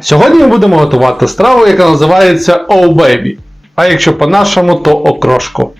Сьогодні ми будемо готувати страву, яка називається Oh Baby. А якщо по-нашому, то окрошку.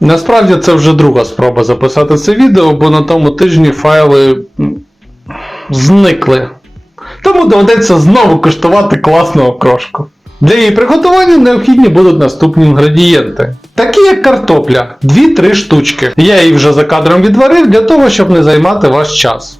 Насправді це вже друга спроба записати це відео, бо на тому тижні файли зникли. Тому доведеться знову коштувати класну окрошку. Для її приготування необхідні будуть наступні інгредієнти. Такі як картопля, 2-3 штучки. Я її вже за кадром відварив для того, щоб не займати ваш час.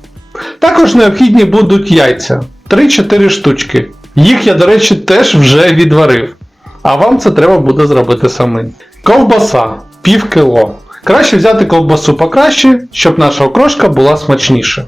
Також необхідні будуть яйця 3-4 штучки. Їх я, до речі, теж вже відварив. А вам це треба буде зробити самим. Ковбаса пів кіло. Краще взяти ковбасу покраще, щоб наша окрошка була смачніша.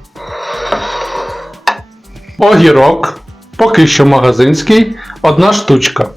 Огірок, поки що магазинський, одна штучка.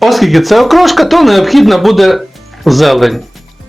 Оскільки це окрошка, то необхідна буде зелень.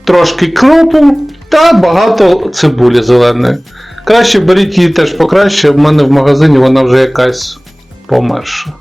Трошки кропу та багато цибулі зеленої. Краще беріть її теж покраще, в мене в магазині вона вже якась померша.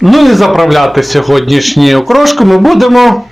Ну і заправляти сьогоднішню окрошку ми будемо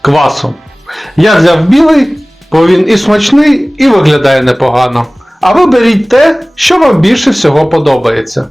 квасом. Я взяв білий, бо він і смачний, і виглядає непогано. А ви беріть те, що вам більше всього подобається.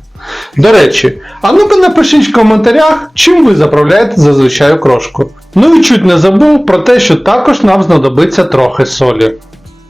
До речі, а ну-ка напишіть в коментарях, чим ви заправляєте зазвичай окрошку. Ну і чуть не забув про те, що також нам знадобиться трохи солі.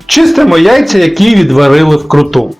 Чистимо яйця, які відварили вкруту.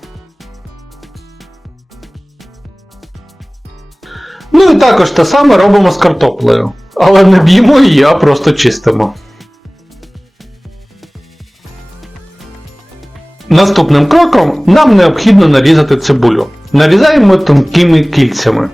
Ну і також те саме робимо з картоплею. Але не б'ємо її, а просто чистимо. Наступним кроком нам необхідно нарізати цибулю. Нарізаємо тонкими кільцями.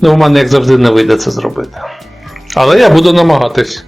Ну, у мене, як завжди, не вийде це зробити. Але я буду намагатись.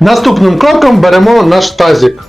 Наступним кроком беремо наш тазик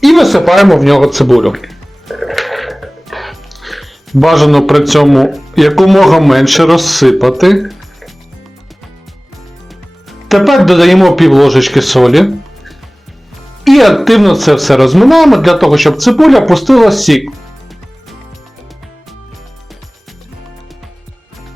і висипаємо в нього цибулю. Бажано при цьому якомога менше розсипати. Тепер додаємо пів ложечки солі. І активно це все розминаємо для того, щоб цибуля пустила сік.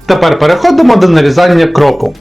Тепер переходимо до нарізання кропу.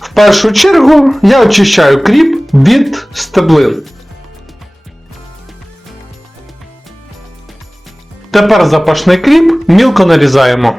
В першу чергу я очищаю кріп від стеблин. Тепер запашний кріп мілко нарізаємо.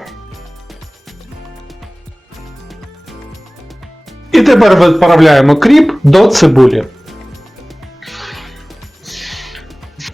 І тепер відправляємо кріп до цибулі.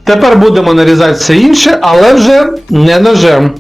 Тепер будемо нарізати все інше, але вже не ножем.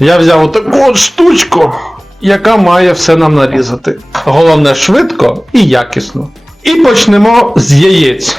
Я взяв отаку от штучку, яка має все нам нарізати. Головне швидко і якісно. І почнемо з яєць.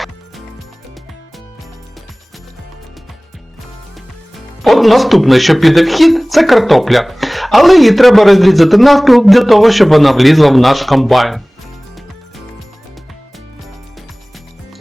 От наступне, що піде в хід, це картопля. Але її треба розрізати навпіл для того, щоб вона влізла в наш комбайн.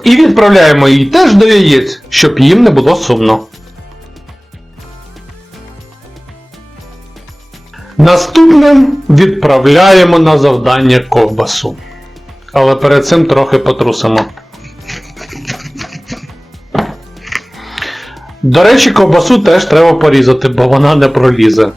І відправляємо її теж до яєць, щоб їм не було сумно. Наступним відправляємо на завдання ковбасу. Але перед цим трохи потрусимо. До речі, ковбасу теж треба порізати, бо вона не пролізе.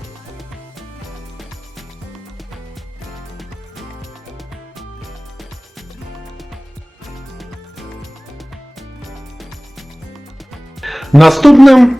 Наступним,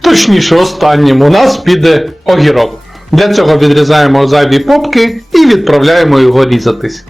точніше останнім, у нас піде огірок. Для цього відрізаємо зайві попки і відправляємо його різатись.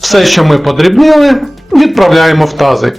Все, що ми подрібнили, відправляємо в тазик.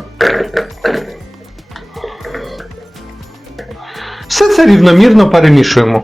Все це рівномірно перемішуємо.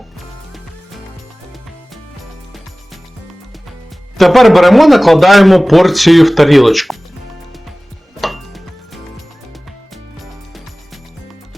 Тепер беремо, накладаємо порцію в тарілочку.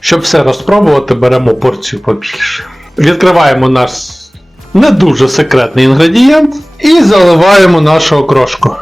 Щоб все розпробувати, беремо порцію побільше. Відкриваємо наш не дуже секретний інгредієнт і заливаємо нашу окрошку.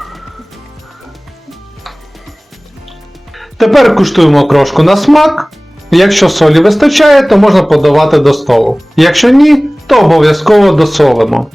Тепер куштуємо окрошку на смак. Якщо солі вистачає, то можна подавати до столу. Якщо ні, то обов'язково досолимо.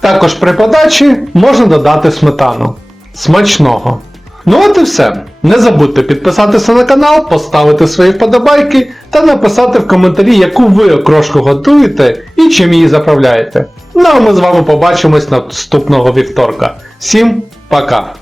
Також при подачі можна додати сметану. Смачного! Ну от і все. Не забудьте підписатися на канал, поставити свої вподобайки та написати в коментарі, яку ви окрошку готуєте і чим її заправляєте. Ну а ми з вами побачимось наступного вівторка. Всім пока!